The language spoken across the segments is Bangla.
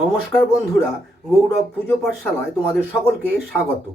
নমস্কার বন্ধুরা, গৌরব পুজো পাঠশালায় তোমাদের সকলকে স্বাগত।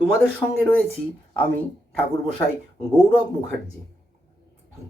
তোমাদের সঙ্গে রয়েছি আমি ঠাকুরমশাই গৌরব মুখার্জি।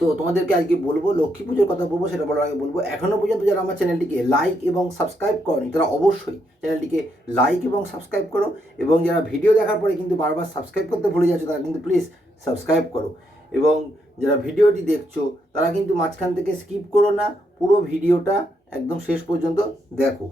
তো তোমাদেরকে আজকে বলব, লক্ষ্মী পুজোর কথা বলব, সেটা বলার আগে বলব এখনও পর্যন্ত যারা আমার চ্যানেলটিকে লাইক এবং সাবস্ক্রাইব করেনি, তারা অবশ্যই চ্যানেলটিকে লাইক এবং সাবস্ক্রাইব করো এবং যারা ভিডিও দেখার পরে কিন্তু বারবার সাবস্ক্রাইব করতে ভুলে যাচ্ছ, তারা কিন্তু প্লিজ সাবস্ক্রাইব করো। এবং যারা ভিডিওটি দেখছ, তারা কিন্তু মাঝখান থেকে স্কিপ করো না, পুরো ভিডিওটা একদম শেষ পর্যন্ত দেখো।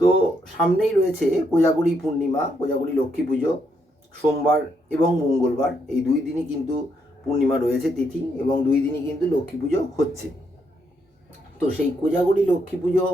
তো সামনেই রয়েছে কোজাগরি পূর্ণিমা, কোজাগরি লক্ষ্মী পুজো, সোমবার এবং মঙ্গলবার। এই দুই দিনই কিন্তু পূর্ণিমা রয়েছে তিথি এবং দুই দিনই কিন্তু লক্ষ্মী পুজো হচ্ছে। তো সেই কোজাগরি লক্ষ্মী পুজো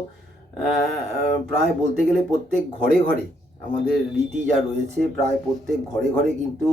প্রায় বলতে গেলে প্রত্যেক ঘরে ঘরে আমাদের রীতি যা রয়েছে, প্রায় প্রত্যেক ঘরে ঘরে কিন্তু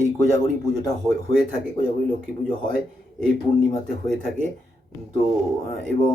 এই কোজাগরি পুজোটা হয়ে থাকে, কোজাগরি লক্ষ্মী পুজো হয়, এই পূর্ণিমাতে হয়ে থাকে। তো এবং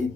এই,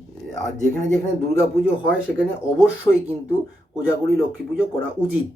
আর যেখানে যেখানে দুর্গা পুজো হয় সেখানে অবশ্যই কিন্তু কোজাগরি লক্ষ্মী পুজো করা উচিত।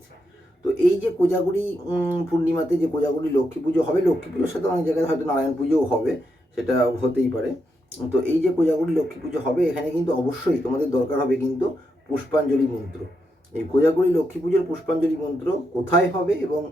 তো এই যে কোজাগরি পূর্ণিমাতে যে কোজাগরি লক্ষ্মী পুজো হবে, লক্ষ্মী পুজোর সাথে অনেক জায়গায় হয়তো নারায়ণ পুজোও হবে, সেটা হতেই পারে। তো এই যে কোজাগরি লক্ষ্মী পুজো হবে, এখানে কিন্তু অবশ্যই তোমাদের দরকার হবে কিন্তু পুষ্পাঞ্জলি মন্ত্র। এই কোজাগরি লক্ষ্মী পুজোর পুষ্পাঞ্জলি মন্ত্র কোথায় হবে এবং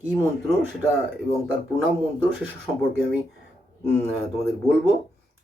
কি মন্ত্র সেটা, এবং তার প্রণাম মন্ত্র সেসব সম্পর্কে আমি তোমাদের বলব।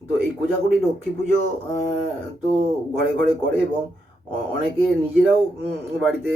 তো এই কোজাগরি লক্ষ্মী পুজো তো ঘরে ঘরে করে এবং অনেকে নিজেরাও বাড়িতে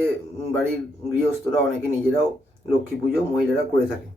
বাড়ির গৃহস্থরা অনেকে নিজেরাও লক্ষ্মী পুজো মহিলারা করে থাকে।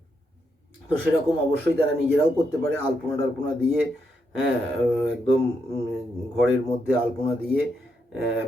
তো সেরকম অবশ্যই তারা নিজেরাও করতে পারে, আলপনা টালপনা দিয়ে হ্যাঁ একদম ঘরের মধ্যে আলপনা দিয়ে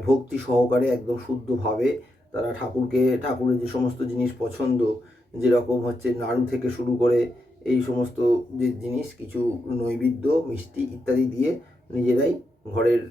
ভক্তি সহকারে একদম শুদ্ধভাবে তারা ঠাকুরকে, ঠাকুরের যে সমস্ত জিনিস পছন্দ, যেরকম হচ্ছে নাড়ু থেকে শুরু করে এই সমস্ত যে জিনিস, কিছু নৈবেদ্য, মিষ্টি ইত্যাদি দিয়ে নিজেরাই ঘরের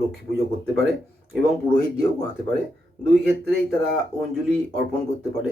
লক্ষ্মী পুজো করতে পারে এবং পুরোহিত দিয়েও করাতে পারে। দুই ক্ষেত্রেই তারা অঞ্জলি অর্পণ করতে পারে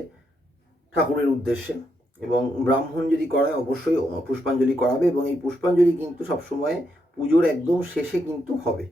ঠাকুরের উদ্দেশ্যে এবং ব্রাহ্মণ যদি করায় অবশ্যই পুষ্পাঞ্জলি করাবে এবং এই পুষ্পাঞ্জলি কিন্তু সবসময় পুজোর একদম শেষে কিন্তু হবে।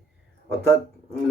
অর্থাৎ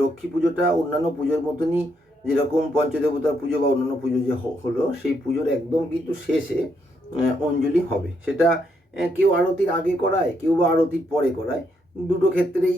লক্ষ্মী পুজোটা অন্যান্য পুজোর মতনই যেরকম পঞ্চদেবতার পুজো বা অন্যান্য পুজো যে হলো, সেই পুজোর একদম কিন্তু শেষে অঞ্জলি হবে। সেটা কেউ আরতির আগে করায়, কেউ বা আরতির পরে করায়। দুটো ক্ষেত্রেই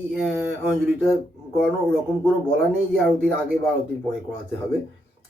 অঞ্জলিটা করানো ওরকম কোনো বলা নেই যে আরতির আগে বা আরতির পরে করাতে হবে।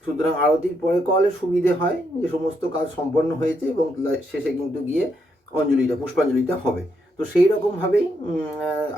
সুতরাং আরতির পরে করালে সুবিধে হয় যে সমস্ত কাজ সম্পন্ন হয়েছে এবং শেষে কিন্তু গিয়ে অঞ্জলিটা, পুষ্পাঞ্জলিটা হবে। তো সেই রকমভাবেই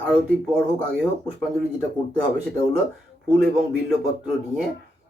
আরতির পর হোক, আগে হোক, পুষ্পাঞ্জলি যেটা করতে হবে সেটা হলো ফুল এবং বিল্লপত্র নিয়ে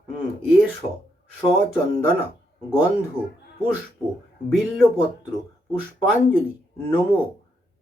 হুম, এ স সচন্দন গন্ধ পুষ্প বিল্লপত্র পুষ্পাঞ্জলি নমো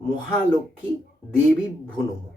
মহালক্ষ্মী দেবীভ্যো নমো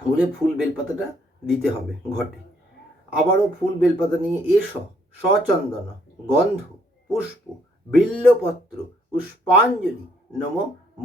বলে ফুল বেলপাতাটা দিতে হবে ঘটে। আবারও ফুল বেলপাতা নিয়ে এস সচন্দন গন্ধ পুষ্প বিল্লপত্র পুষ্পাঞ্জলি নম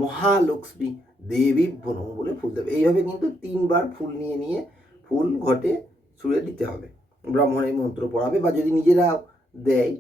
মহালক্ষ্মী দেবী নম বলে ফুল দেবে। এইভাবে কিন্তু তিনবার ফুল নিয়ে নিয়ে ফুল ঘটে ছুঁড়ে দিতে হবে। ব্রাহ্মণের মন্ত্র পড়াবে বা যদি নিজেরা দেয়,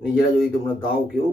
নিজেরা যদি তোমরা দাও কেউ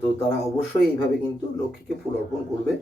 তো তারা অবশ্যই এইভাবে কিন্তু লক্ষ্মীকে ফুল অর্পণ করবে।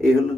এই হলো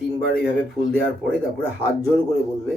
তিনবার এইভাবে ফুল দেওয়ার পরে তারপরে হাত জোর করে বলবে,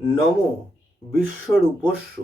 নম বিশ্বরূপস্য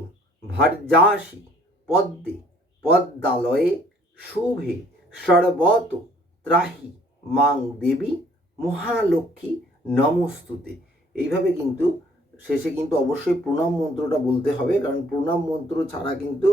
ভার্যাসি পদ্মে পদ্মালয়ে শুভে সর্বত ত্রাহি মাং দেবী মহালক্ষ্মী নমস্তুতে। এইভাবে কিন্তু শেষে কিন্তু অবশ্যই প্রণাম মন্ত্রটা বলতে হবে, কারণ প্রণাম মন্ত্র ছাড়া কিন্তু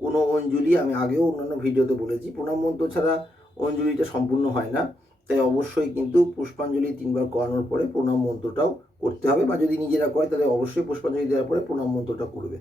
কোনো অঞ্জলি আমি আগেও অন্যান্য ভিডিওতে বলেছি, প্রণাম মন্ত্র ছাড়া অঞ্জলিটা সম্পূর্ণ হয় না। তাই অবশ্যই কিন্তু পুষ্পাঞ্জলি তিনবার করানোর পরে প্রণাম মন্ত্রটাও করতে হবে, বা যদি নিজেরা করে তাহলে অবশ্যই পুষ্পাঞ্জলি দেওয়ার পরে প্রণাম মন্ত্রটা করবে।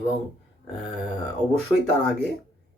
এবং অবশ্যই তার আগে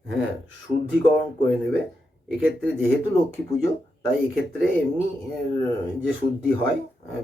হ্যাঁ শুদ্ধিকরণ করে নেবে এক্ষেত্রে যেহেতু লক্ষ্মী পুজো, তাই এক্ষেত্রে এমনি যে শুদ্ধি হয়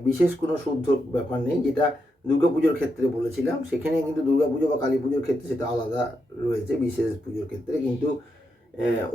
বিশেষ কোনো শুদ্ধ ব্যাপার নেই, যেটা দুর্গা পুজোর ক্ষেত্রে বলেছিলাম, সেখানে কিন্তু দুর্গা পুজো বা কালী পুজোর ক্ষেত্রে সেটা আলাদা রয়েছে, বিশেষ পুজোর ক্ষেত্রে, কিন্তু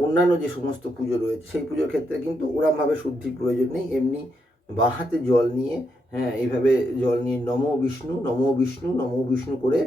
অন্যান্য যে সমস্ত পুজো রয়েছে, সেই পুজোর ক্ষেত্রে কিন্তু ওরমভাবে শুদ্ধির প্রয়োজন নেই, এমনি বাঁ হাতে জল নিয়ে হ্যাঁ এইভাবে জল নিয়ে নম বিষ্ণু নম বিষ্ণু নম বিষ্ণু করে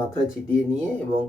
মাথায় ছিটিয়ে নিয়ে এবং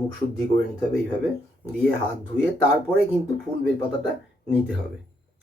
মুখ শুদ্ধি করে নিতে হবে এইভাবে। দিয়ে হাত ধুয়ে তারপরে কিন্তু ফুল বেলপাতাটা নিতে হবে।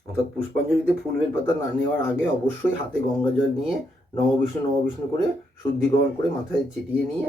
অর্থাৎ পুষ্পাঞ্জলিতে ফুল বেলপাতা না নেওয়ার আগে অবশ্যই হাতে গঙ্গা জল নিয়ে নববিষ্ণু নববিষ্ণু করে শুদ্ধিকরণ করে মাথায় ছিটিয়ে নিয়ে,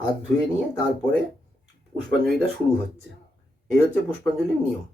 হাত ধুয়ে নিয়ে তারপরে পুষ্পাঞ্জলিটা শুরু হচ্ছে। এই হচ্ছে পুষ্পাঞ্জলির নিয়ম।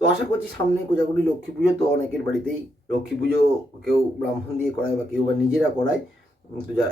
তো আশা করছি সামনে কোজাগুলি লক্ষ্মী পুজো, তো অনেকের বাড়িতেই লক্ষ্মী পুজো কেউ ব্রাহ্মণ দিয়ে করায় বা কেউ বা নিজেরা করায়।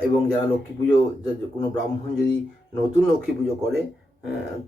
এবং যারা লক্ষ্মী পুজো কোনো ব্রাহ্মণ যদি নতুন লক্ষ্মী পুজো করে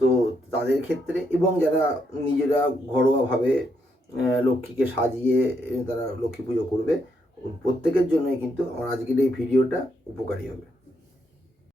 তো তাদের ক্ষেত্রে এবং যারা নিজেরা ঘরোয়াভাবে লক্ষ্মীকে সাজিয়ে তারা লক্ষ্মী পুজো করবে, প্রত্যেকের জন্যই কিন্তু আমার আজকের এই ভিডিওটা উপকারী হবে।